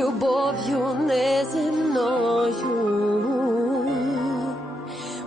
Любов'ю неземною.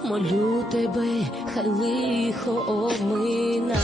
Молю тебе, хай лихо обмина.